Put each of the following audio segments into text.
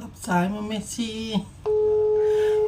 รับสายมาแม่ชี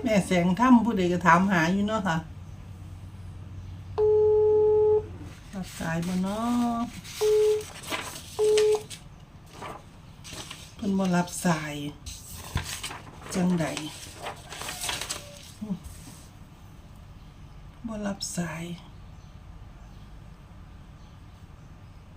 แม่แสงถ้ำผู้ใดก็ถามหาอยู่เนาะค่ะ รับสายบ่เนาะเพิ่นบ่รับสาย จังใดบ่รับสาย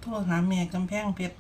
โทรหาแม่กำแพงเพชร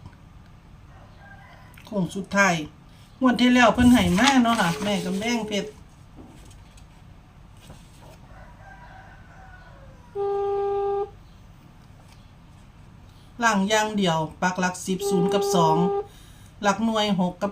โค้งสุดท้าย งวดที่แล้วเพิ่นให้มาเนาะค่ะ แม่กำแพงเพชรล่างย่างเดียว ปักหลักสิบศูนย์กับสองหลักหน่วยหกกับ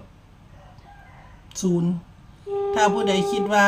ศูนย์ถ้าผู้ใดคิดว่า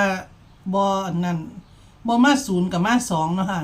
บอนนั้นบอมาศูนย์กับมาสองเนาะค่ะ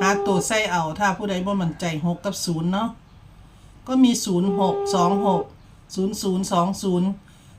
หาตัวใส่เอาถ้าผู้ใดบ่มั่นใจหกกับศูนย์เนาะก็มีศูนย์หกสองหกศูนย์ศูนย์สองศูนย์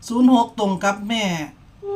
ศูนย์หกตรงกับแม่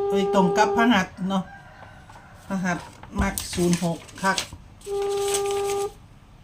เอ้ยตรงกับพระหัตถ์เนาะพระหัตถ์มักศูนย์หกคัก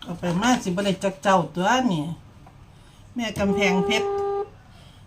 เอาไปมาสิบได้จักเจ้าตัวนี่แม่กำแพงเพชร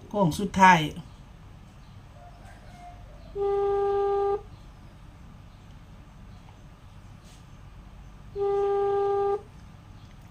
โค้งสุดท้าย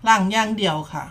ล่างย่างเดียวค่ะ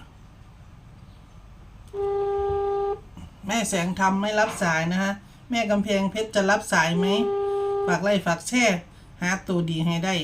แม่แสงทำไม่รับสายนะฮะ แม่กำแพงเพชรจะรับสายไหมฝากไล่ฝากแช่หาตัวดีให้ได้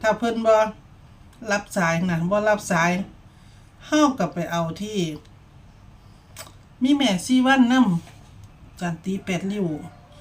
ถ้าเพิ่นบ่รับสายนะบ่รับสายเฮากับไปเอาที่ มีแม่ซีวันนำจันตีแปดริ้ว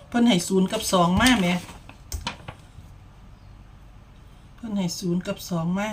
เพิ่นให้ศูนย์กับสองมาแหม่เพิ่นให้ศูนย์กับสองมา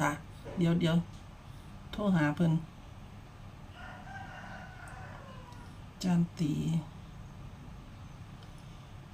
ค่ะ เดี๋ยวเดี๋ยวโทรหาเพิ่น จันตี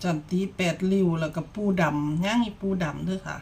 จันตีแปดริ้วแล้วก็ปูดำย่างอีปูดำด้วยค่ะ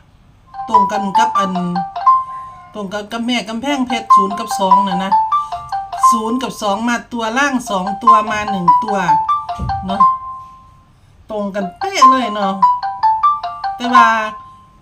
ตรงกันกับอัน ตรงกันกับแม่กำแพงเพชรศูนย์กับสองน่ะนะศูนย์กับสองมาตัวล่างสองตัวมาหนึ่งตัวเนาะตรงกันเป๊ะเลยเนาะแต่ว่า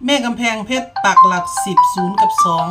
แม่กำแพงเพชรปักหลักสิบศูนย์กับสอง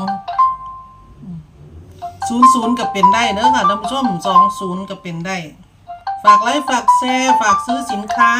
ศูนย์ศูนย์กับเป็นได้เนอะค่ะท่านผู้ชมสองศูนย์กับเป็นได้ ฝากไลค์ฝากแชร์ฝากซื้อสินค้า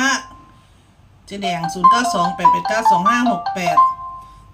เจแดงศูนย์เก้าสองแปดแปดเก้าสองห้าหกแปด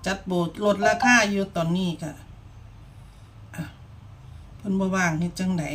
จัดโบสลดราคาอยู่ตอนนี้ค่ะเพิ่นบ่ว่างเฮ็ดจังได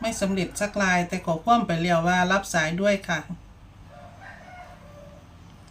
ไม่สำเร็จสักลายแต่ขอความไปเรียวว่ารับสายด้วยค่ะ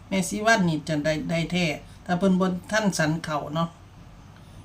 แม่ซีวันนี่จะได้ได้แท้ถ้าเพิ่นบนท่านสันเข่าเนาะ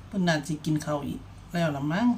เพิ่นน่าสิกินเข้าอีกแล้วละมั้ง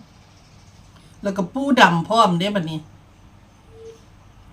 แล้วก็ปูดำพร้อมเด้บัดนี้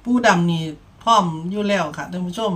ปูดำนี่พร้อมอยู่แล้วค่ะท่านผู้ชม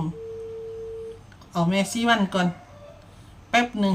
เอาแม่ซีวันก่อน แป๊บหนึ่ง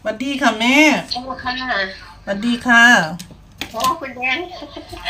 สวัสดีค่ะแม่โอ้ค่ะสวัสดีค่ะโอ้คุณแดง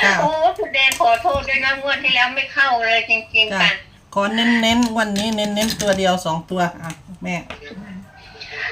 ค่ะโอ้คุณแดงขอโทษด้วยนะงวดที่แล้วไม่เข้าเลยจริงๆจ้ะค่ะ ขอเน้นเน้นๆวันนี้เน้นเน้นๆตัวเดียวสองตัวอะแม่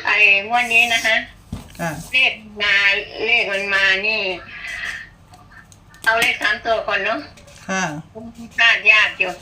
ไอ้งวดนี้นะคะ ค่ะเลขมาเลขมันมานี่ เอาเลขสามตัวก่อนเนาะค่ะพลาดยากอยู่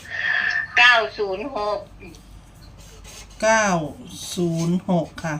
เก้าศูนย์หกเก้าศูนย์หกค่ะ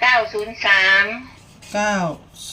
เก้าศูนย์สามเก้า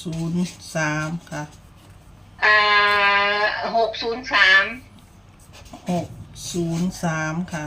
ศูนย์สามค่ะอ่าหกศูนย์สามหกศูนย์สามค่ะ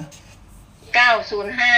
เก้าศูนย์ห้า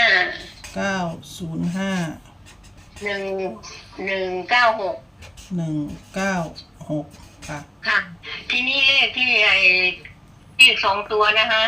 เก้าศูนย์ห้าหนึ่งหนึ่งเก้าหกหนึ่งเก้าหก ค่ะค่ะ ทีนี้เลขที่ไอ้เลขสองตัวนะคะ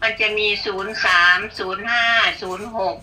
มันจะมีศูนย์สามศูนย์ห้าศูนย์หก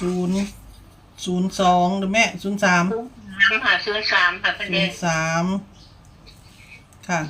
ศูนย์ศูนย์สองหรือแม่ศูนย์สามศูนย์สามค่ะศูนย์สามค่ะประศูเด็นนย์สามค่ะ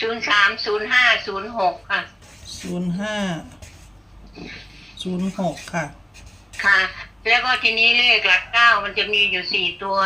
ศูนย์สามศูนย์ห้าศูนย์หกค่ะ ศูนย์ห้าศูนย์หกค่ะ ค่ะ แล้วก็ทีนี้เลขหลักเก้ามันจะมีอยู่สี่ตัว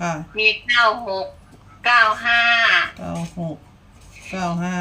ค่ะมีเก้าหกเก้าห้าเก้าหกเก้าห้า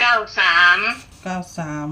เก้าสามเก้าสาม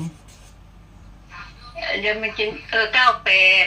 เดี๋ยวมันจะเออเก้าแปด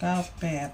เก้าแปด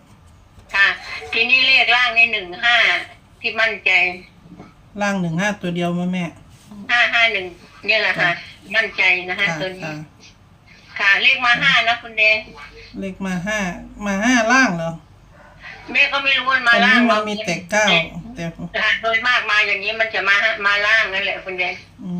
ค่ะ ทีนี้เลขล่างในหนึ่งห้าที่มั่นใจล่างหนึ่งห้าตัวเดียวมาแม่ห้าห้าหนึ่งเนี่ยแหละค่ะ มั่นใจนะคะค่ะตัวนี้ค่ะ ค่ะเลขมาห้านะคุณแดง เลขมาห้ามาห้าล่างเหรอแม่ก็ไม่รู้ว่าตมาอนล่านี้งมันมีแต่เก้าแต่แต่โดยมากมาอย่างนี้มันจะมามาล่างนั่นแหละคุณแดงอื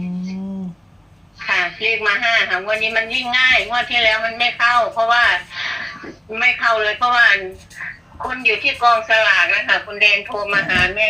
มค่ะเลขมาห้าค่ะงวันนี้มันยิ่งง่ายงวดที่แล้วมันไม่เข้า เพราะว่าไม่เข้าเลยเพราะว่าคุณอยู่ที่กองสลากนะคะคุณแดงโทรมาหาแม่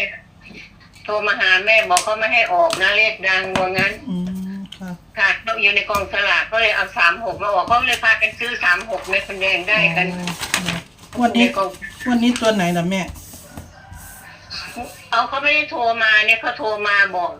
โทรมาหาแม่บอกเขาไม่ให้ออกนะเลขดังว่างั้นอืม ค่ะค่ะเขาอยู่ในกองสลากก็เลยเอาสามหกมาออกเขาเลยพากันซื้อสามหกในคุณแดงได้กันวันนี้ในกองวันนี้ตัวไหนล่ะแม่ เอาเขาไม่ได้โทรมาเนี่ยเขาโทรมาบอก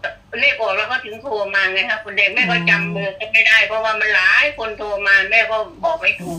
เลขออกแล้วก็ถึงโทรมาไงครับคุณเด็กแม่ก็จำเบอร์ก็ไม่ได้ เพราะว่ามันหลายคนโทรมาแม่ก็บอกไม่อ๋ถูอก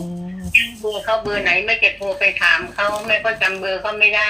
เบอร์เขาเบอร์ไหนแม่จะโทรไปถามเขาแม่ก็จำเบอร์เขาไม่ได้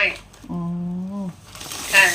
อ๋อ ค่ะ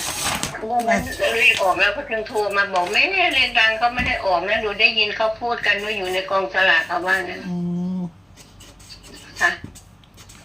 เพราะว่ามันเลขออกแล้วเขาถึงโทรมาบอกแม่เลขดังเขาไม่ได้ออกนะดูได้ยินเขาพูดกันว่าอยู่ในกองสลากเขาว่านั้นอืมค่ะ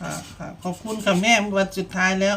ค่ะค่ะขอบคุณค่ะแม่วันสุดท้ายแล้ว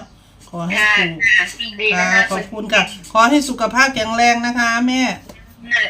ขอให้ค่ะถูกค่ะดีค่ะคะขอบคุณค่ะ ขอให้สุขภาพแข็งแรงนะคะ แม่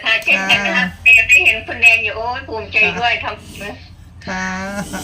ค่ะเช่นกันนะคะเด็กได้เห็นคุณแดงอยู่โอ้ยภูมิใจด้วยทำค่ะค่ะ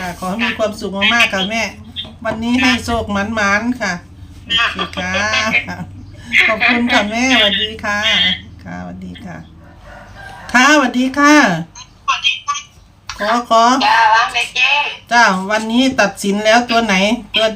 ค่ะขอให้มีความสุขมากๆค่ะแม่ วันนี้ให้โชคหมันๆค่ะ โอเคค่ะ ขอบคุณค่ะแม่สวัสดีค่ะ ค่ะสวัสดีค่ะ ค่ะสวัสดีค่ะ ขอขอจ้าว่างเลยเจ๊จ้าวันนี้ตัดสินแล้วตัวไหน ตัว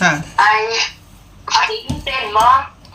ค่ะ ไอ้ไอ้ที่เต้นบ่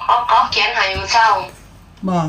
เขาเขาเขียนให้อยู่เศร้าบอก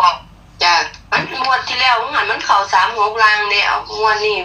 บอกจ้ะมันงวดที่แล้วมันมันเข่าสามหกลางเนี่ยเอางวดนี้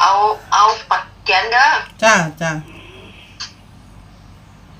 เอาเอาปัดเขียนเด้อจ้าจ้า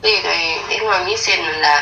นี่ไอ้นี่มันมีเส้นนั่นแหละ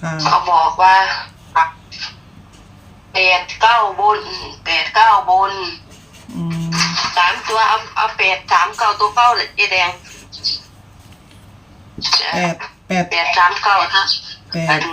ค่ะเขาบอกว่าแปดเก้าบนแปดเก้าบนอืมสามตัวเอาเอาแปดสามเก้าตัวเก้าเลยเจ๊แดงจ้ะแปดแปดแปดสามเก้าฮะแปอัดน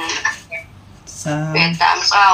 สามแปดสามเก้า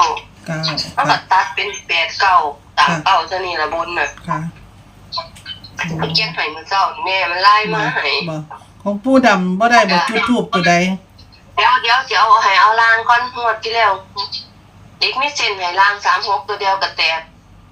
เก้ามันค่ะก็ตัดเป็นแปดเก้าสามเก้าเท่านี้ละบนน่ะค่ะ มันเขียนให้มือเจ้านี่แม่มันไล่มาให้บอกของผู้ดำบ่ได้บอกจุดทูบตัวใดเดี๋ยวเดี๋ยวเดี๋ยวเอาให้เอาลางก่อนงวดที่แล้วเด็กไม่เซ็นให้ลางสามหกตัวเดียวกับแตก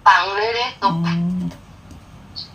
ปังเลยเด้ตอืกม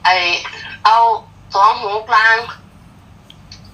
ไอเอาสองหกลาง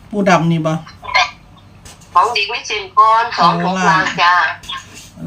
ผู้ดำนี่บ่ของเด็กไม่เซ็นก่อนสองหกลางจ้า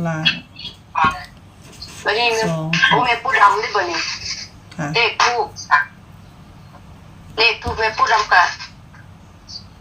ลาแล้วนี่สองโอ้แม่พูดดำได้บ่นี่ค่ะเลขทูบ เลขทูบแม่พูดดำกะ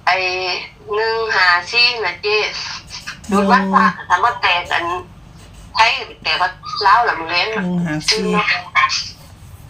ไอหนึ่งหาซี่นะเจ๊ดูว่าพระถามว่าแต่กันใช้แต่ว่าเล้าวหลังเล่นหนึ่งหาสี่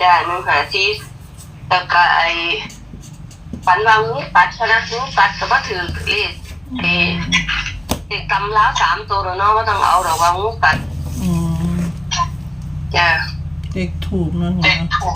จ้าหนึ่งหาซีแล้วก็ไอ้ฝันว่างูปัดชนะงูปัดก็ว่าถือเลขเอเด็กตำล้าวสามตัวแล้วเนาะว่าต้องเอาหรอกว่างูปัดอืมจ้าเด็กถูกเนั่นเนาะ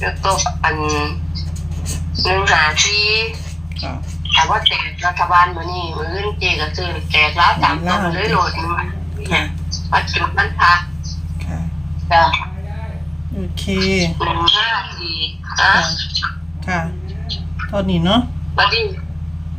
แล้วก็อัน หนึ่งหาซีค่ะถามว่าแตกรัฐบาลมานี่มือเงินเจก็ซื้อแตกล้าวสามตัวเลยโหลดมาค่ะมาจุดมันพักค่ะจ้าโอเคหนึ่งห้าสี่อะค่ะค่ะเท่านี้เนาะบัดนี้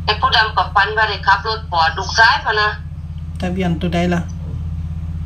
ไอ้ผู้ดำกับฟันว่าได้ขับ รถปอดลูกซ้ายพะนะทะเบียนตัวใดล่ะ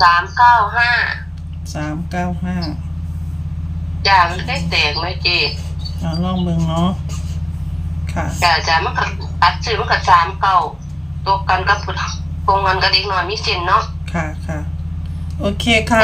สามเก้าห้าสามเก้าห้าจ่ามันได้แตกไหมเจ๊อ่าลองเบิ่งเนาะ ค่ะจ่าจ่ามันกับตัดซื้อมันกับสามเก้าตัวกันกับผู้ตรงกันกับเด็กน้อยมีเส้นเนาะค่ะค่ะโอเคค่ะ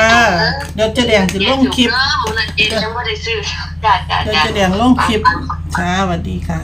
เดี๋ยวเจะแดงสิลงคลิปเจ๊มันนะเจ๊ยังไม่ได้ซื้อจ่าจ่าเดี๋ยวจ่าเจะแดงลงคลิปค่ะสวัสดีค่ะ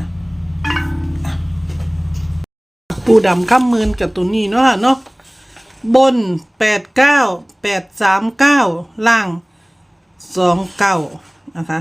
ปูดำข้ามมืนกับตัวนี้เนาะค่ะเนาะบนแปดเก้าแปดสามเก้าล่างสองเก้านะคะ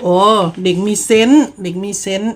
โอ้ เด็กมีเซนส์เด็กมีเซนส์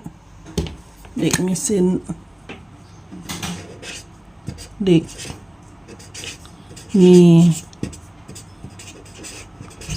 เด็กมีเซนเด็ก มี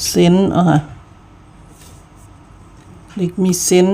เซนอะค่ะเด็กมีเซน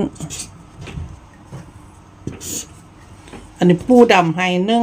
อันนี้ปูดำให้นึ่ง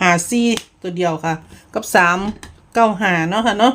หาซี่ตัวเดียวค่ะ กับสามเก้าหาเนาะค่ะเนาะ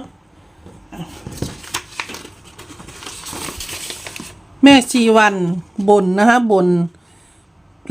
แม่ชีวันบนนะคะบน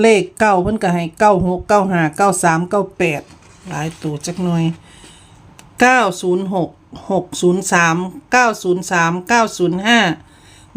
เลขเก้าเพิ่นก็ให้เก้าหกเก้าห้าเก้าสามเก้าแปดหลายตัวจักหน่อยเก้าศูนย์หกหกศูนย์สามเก้าศูนย์สามเก้าศูนย์ห้า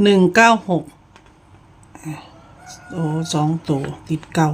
หนึ่งเก้าหกโอ้สองตัวติดเก่า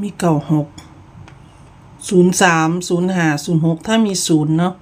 มีเก่าหกศูนย์สามศูนย์ห้าศูนย์หกถ้ามีศูนย์เนาะ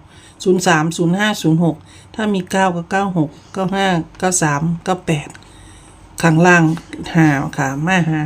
ศูนย์สามศูนย์ห้าศูนย์หกถ้ามีเก้าก็เก้าหกเก้าห้าเก้าสามเก้าแปดข้างล่างหาค่ะมาหา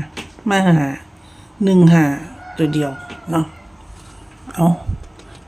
มาหาหนึ่งหาตัวเดียวเนาะเอา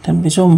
ท่านผู้ชม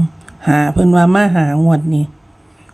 หาเพิ่นว่ามาหางวดนี้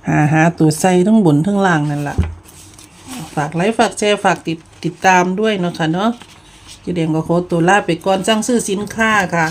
หาหาตัวใส่ทั้งบนทั้งล่างนั่นแหละฝากไลค์ฝากแชร์ฝากติดติดตามด้วยเนาะค่ะเนาะเจเดงก็โคตรตัวลาไปก่อนสั่งซื้อสินค้าค่ะ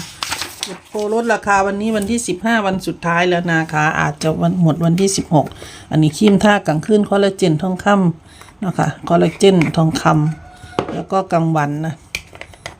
โปรลดราคาวันนี้วันที่สิบห้าวันสุดท้ายแล้วนะคะอาจจะวันหมดวันที่สิบหกอันนี้ครีมท่ากลางคืนคอลลาเจนทองคำนะคะคอลลาเจนทองคำแล้วก็กลางวันนะ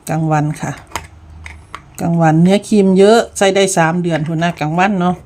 กลางวันค่ะ กลางวันเนื้อครีมเยอะใช้ได้สามเดือนทุนนะกลางวันเนาะ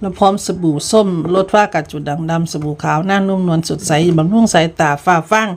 แล้วพร้อมสบู่ส้มลดฝ้ากัดจุดด่างดำสบู่ขาวหน้านุ่มนวลสดใสบำรุงสายตาฝ้าฟาง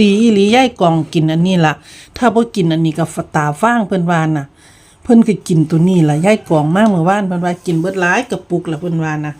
ดีอีหลีย่ายกองกินอันนี้ล่ะถ้าบ่กินอันนี้ก็ตาฟางเพิ่นวาน่ะ เพิ่นก็กินตัวนี้ล่ะย่ายกองมากเมื่อวานเพิ่นว่ากินเบิดหลายกระปุกละเพิ่นวาน่ะ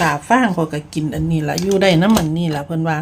ตาฟางเขาก็กินอันนี้ล่ะอยู่ได้น้ำมันนี่ล่ะเพิ่นว่า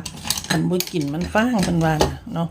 อันบ่กินมันฟางเพิ่นวาน่ะเนาะ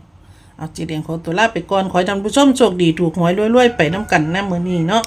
เอาจีเดียงขอตัวลาไปก่อน ขอให้ท่านผู้ชมโชคดีถูกหวยรวยๆไปน้ำกันนะมือนี้เนาะ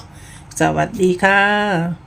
สวัสดีค่ะ